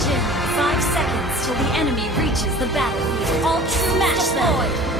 Five seconds till the enemy reaches the battlefield. All true smash them!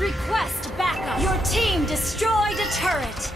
Request backup. Your team destroyed a turret.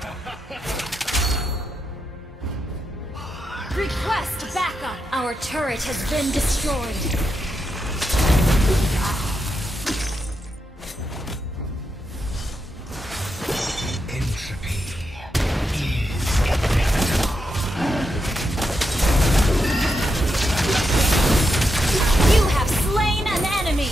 Request backup. Our turret has been destroyed.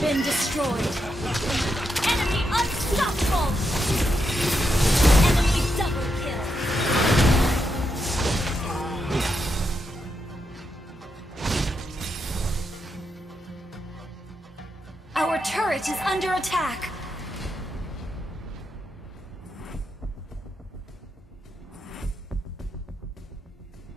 been destroyed.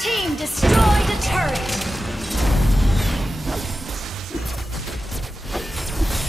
team destroy the turret!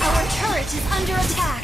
Our turret is under attack!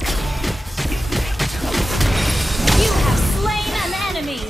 You have slain an enemy!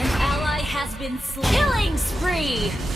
An ally has been slain! Killing spree!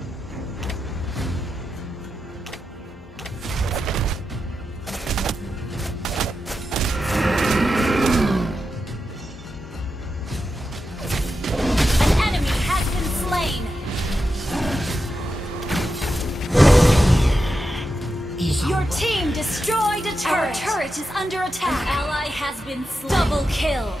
been slain. Double kill.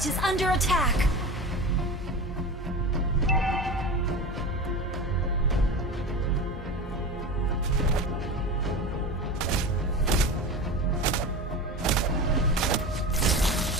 turret is under attack.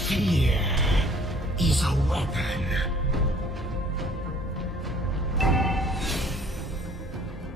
Fear is a weapon.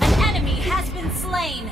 An enemy has been slain.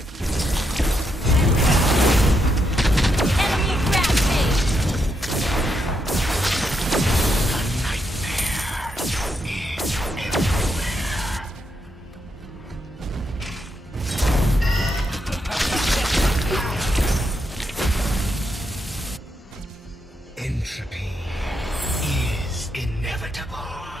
is inevitable.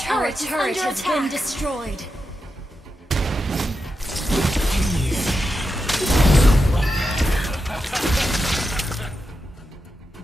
turret, turret has attack. been destroyed.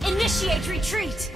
Initiate retreat!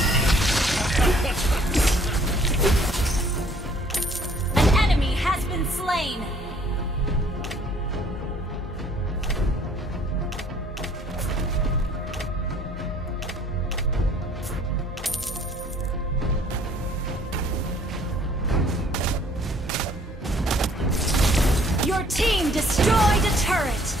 Destroy the turret!